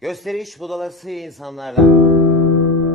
Gösteriş budalası insanlardan,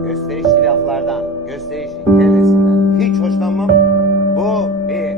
gösterişli laflardan, gösterişli kendisinden. Hiç hoşlanmam. Bu bir.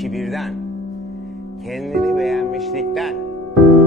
Kibirden, kendini beğenmişlikten,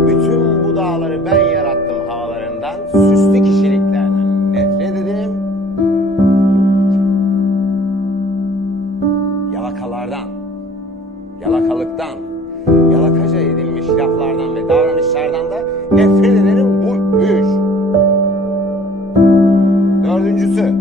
bütün bu dağları ben yarattım havalarından, süslü kişiliklerden. Nefret ederim. Yalakalardan, yalakalıktan, yalakaca edilmiş Dördüncüsü,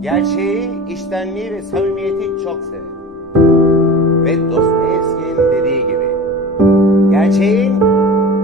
gerçeği, iştenliği ve samimiyeti çok severim. Ve Dostoyevski'nin dediği gibi, gerçeğin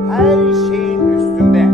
her şeyin üstünde,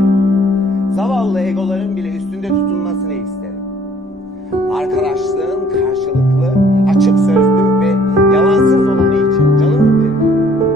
zavallı egoların bile üstünde tutulmasını isterim. Arkadaşlığın